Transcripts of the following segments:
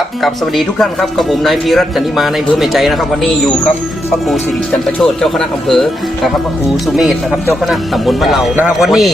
ครับกับสวัสดีทุกท่านครับกับผมนายพีรัตน์จันทิมาในอำเภอแม่ใจนะครับ วันนี้อยู่กับพระครูสิริจันทร์ประโชดเจ้าคณะอำเภอนะครับพระครูสุเมธนะครับ เจ้าคณะตำบลบ้านเรานะครับ วันนี้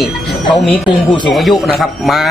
เขามีกลุ่มผู้สูงอายุนะครับ มา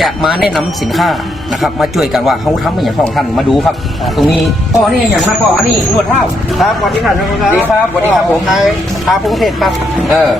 จะมาแนะนำสินค้านะครับ มาช่วยกันว่าเขาทำอะไรอย่างของท่านมาดูครับ ตรงนี้ก็นี่อย่างนั้นก็อันนี้นวดเท้าครับสวัสดีครับท่านผู้ชมสวัสดีครับสวัสดีครับผมไทยพาพงเทศครับเออ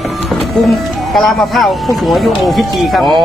กลุ่ม กะลามะพร้าวผู้สูงอายุหมู่พิจีครับ อ๋อ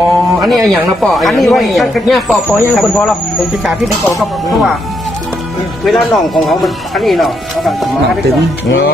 อันนี้อย่างนะป่ออัอันนี้ไว้อย่างเนี่ยป่อป่อยังคนพอแล้วผมศึกษาที่ในกองครับเพราะว่าเวลาหน่องของเขามันอันนี้เนาะเขาแบบมาได้ก่อนอ๋อ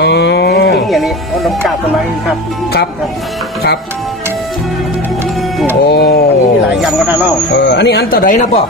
ถึงอย่างนี้เอาลำกาบกันมาเองครับ ครับ ครับครับเนี่ยโอ้มีหลายอย่างกันนะเนาะเออ อันนี้อันต่อใดนะป่อ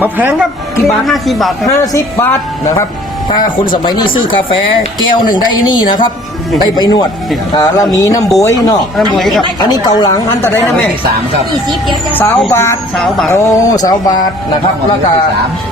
มาแพงครับ กี่บาทห้าสิบบาทครับห้าสิบบาทนะครับ ถ้าคุณสมัยนี้ซื้อกาแฟแก้วหนึ่งได้นี่นะครับ ได้ไปนวดอ่าแล้วมีน้ำบวยเนาะน้ำบวยครับ อันนี้เกาหลังอันต่อใดนะแม่สามครับยี่สิบเดียวจะสาวบาทสาวบาท โอ้สาวบาทนะครับแล้วก็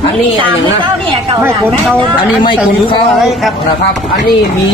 อันนี้อัสานมอย่างไม่นะเข้าเนี่ยเก่าไม่คนเข้าอันนี้ไม่คุณเข้าอะไรครับนะครับ อันนี้มี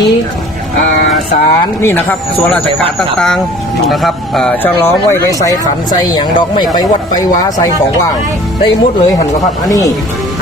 อ่าสารนี่นะครับส่วนราชการต่างๆนะครับอ่าฉลองไว้ไปใส่ขันใส่อย่างดอกไม้ไปวัดไปว้าใส่ของว่างได้หมดเลยหันครับอันนี้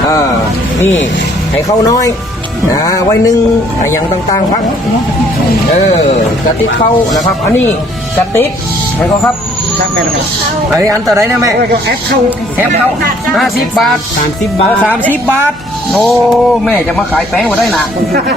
อ่านี่ให้เข้าน้อย นะไว้หนึ่งอย่างต่างๆครับเออกระติกเข้านะครับ อันนี้กระติกให้เขาครับครับแม่นะครับอันนี้อันต่อไหนนะแม่แล้วก็แอปเข้าแถมเขาห้าสิบบาทสามสิบบาทสามสิบบาทโอ้แม่จะมาขายแป้งมาได้นะ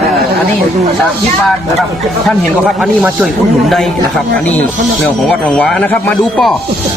เอออันนี้สามสิบบาทนะครับท่านเห็นก็ครับอันนี้มาช่วยอุดหนุนได้นะครับ อันนี้เรื่องของวัดของวานะครับ มาดูป้อ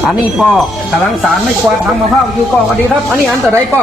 อันนี้ป้อกำลังสารไม่กวาดทำมะพร้าวอยู่ป้อสวัสดีครับ อันนี้อันต่อไหนป้อ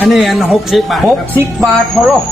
อันนี้อันหกสิบบาทหกสิบบาทพอโลก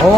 โอ้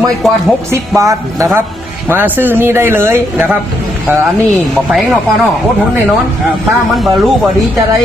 ไม่กวาดหกสิบบาทนะครับ มาซื้อนี่ได้เลยนะครับเอ่ออันนี้บ่แพงเนาะป้อเนาะอดทนแน่นอนถ้ามันบรรู้บ่ดีจะได้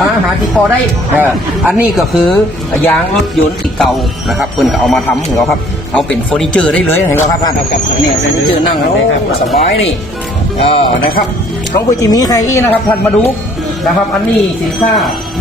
มาหาที่พอได้เอออันนี้ก็คือยางรถยนต์ที่เก่านะครับเพิ่นก็เอามาทำของเขาครับ เอาเป็นเฟอร์นิเจอร์ได้เลยเห็นไหมครับท่านครับเนี่ยเฟอร์นิเจอร์นั่งกันได้ครับสบายนี่เออนะครับน้องกุจิมีใครอีกนะครับท่านมาดูนะครับ อันนี้สินค้า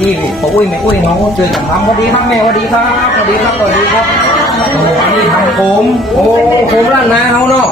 นี่ป้าอุ้ยแม่อุ้ยน้องเจอกันทำสวัสดีครับแม่สวัสดีครับสวัสดีครับสวัสดีครับโอ้อันนี้ทำผมโอ้ผมร้านนาเขาเนาะ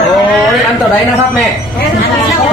โอ้นี่อันต่อไหนนะครับแม่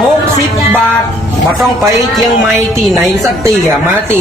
หกสิบบาทมาต้องไปเชียงใหม่ที่ไหนสักตีอะมาตี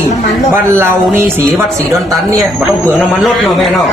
บ้านเรานี่สีวัดสีดอนตันเนี่ยมาต้องเปลืองน้ำมันรถเนาะแม่เนาะ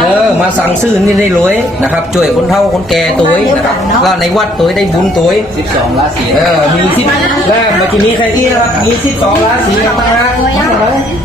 เออมาสั่งซื้อนี่ได้รวยนะครับช่วยคนเฒ่าคนแก่ตัวเองนะครับก็ในวัดตัวเองได้บุญตัวสิบสองราศีเออมีสิบแล้วเมื่อกี้มีใครที่นะครับมีสิบสองราศีกันนะฮะ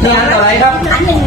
นี่อันอะไรครับอันหนึ่ง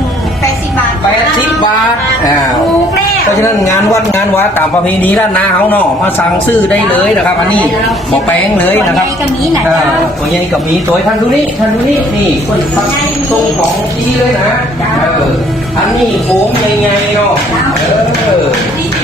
แปดสิบบาทแปดสิบบาทอ่าถูกแล้วเพราะฉะนั้นงานวัดงานวัดตามประเพณีด้านนาเฮาเนาะมาสั่งซื้อได้เลยนะครับ อันนี้หมอแป้งเลยนะครับตัวใหญ่ก็มีนะอ่าเจ้าตัวใหญ่กับมีตัวท่านดูนี่ท่านดูนี่นี่คนทำทรงของดีเลยนะเอออันนี้โค้งใหญ่ๆเนาะเออ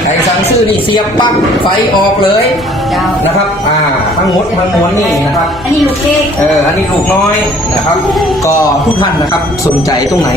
ใครสั่งซื้อนี่เสียบปั๊บไฟออกเลยเจ้านะครับ อ่าทั้งหมดทั้งมวลนี่นะครับ อันนี้ลูกเค้กเออ อันนี้ลูกน้อยนะครับ ก็ทุกท่านนะครับสนใจตรงไหน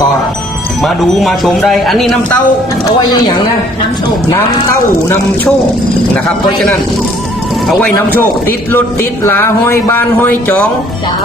ก็ มาดูมาชมได้ อันนี้น้ำเต้า เอาไว้ยังอย่างนะ น้ำส้มน้ำเต้านำโชคนะครับ เพราะฉะนั้น เอาไว้นำโชค ติดรถติดลาห้อยบ้านห้อยจอง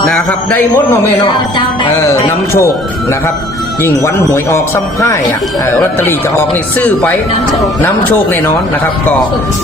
นะครับ ได้หมดเนาะแม่เนาะเออนำโชคนะครับ ยิ่งวันหวยออกซ้ำพ่ายอะเออลอตเตอรี่จะออกนี่ซื้อไปนำโชคแน่นอนนะครับ ก็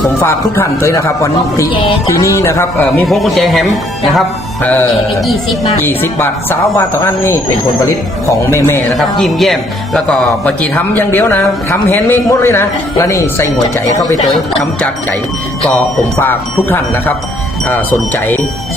ผมฝากทุกท่านด้วยนะครับ วันที่ที่นี่นะครับเออมีพวงกุญแจแฮมนะครับเออเป็นยี่สิบบาทยี่สิบบาทสาวบาทต่ออันนี่เป็นผลผลิตของแม่ๆนะครับ ยิ้มแย้มแล้วก็ปจีทำอย่างเดียวนะทำแฮนด์เมดหมดเลยนะ แล้วนี่ใส่หัวใจเข้าไปตัวทำจากใจก็ผมฝากทุกท่านนะครับอ่าสนใจ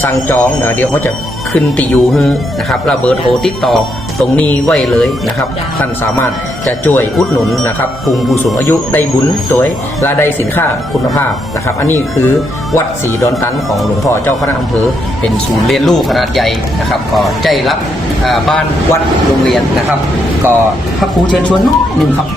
สั่งจองนะเดี๋ยวเขาจะขึ้นติอยูฮือนะครับแล้วเบอร์โทรติดต่อ ตรงนี้ไว้เลยนะครับ ท่านสามารถจะช่วยอุดหนุนนะครับกลุ่มผู้สูงอายุได้บุญตัวยและได้สินค้าคุณภาพนะครับ อันนี้คือวัดศรีดอนตันของหลวงพ่อเจ้าคณะอำเภอเป็นศูนย์เรียนรู้ขนาดใหญ่นะครับก็ใจรักอ่าบ้านวัดโรงเรียนนะครับ ก็พระครูเชิญชวนหนึ่งครับ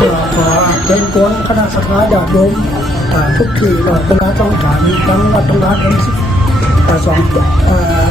ก็ขอเชิญชวนคณะสัตยาญาติโยมอ่าทุกที่เราเป็นราต้องการจังหวัดตรงนั้นเป็นสิอ่า สอง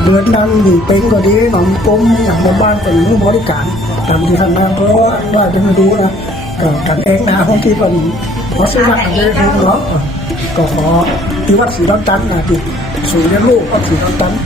เดือนนั้นอยู่เป็นก็ดีหนองกลมอย่างบ้านเป็นผู้บริการตามที่ท่านนาเพราะว่าว่าจะมาดูนะกันเองนะห้องที่เป็นขอซื้อวัดอะไรเองเนาะก็ขอที่วัดศรีรัตน์นะที่ศูนย์เรียนรู้วัดศรีรัตน์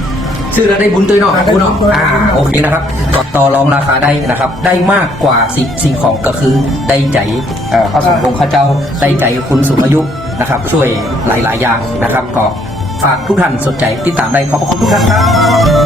ซื้อแล้วได้บุญตัวเนาะคุณเนาะอ่าโอเคนะครับก็ต่อรองราคาได้นะครับ ได้มากกว่าสิ่งสิ่งของก็คือได้ใจอ่อข้าสมพงษ์ข้าเจ้าได้ใจคุณสูงอายุนะครับ ช่วยหลาย ๆ อย่างนะครับก็ ฝากทุกท่านสนใจติดตามได้ขอบคุณทุกท่านครับ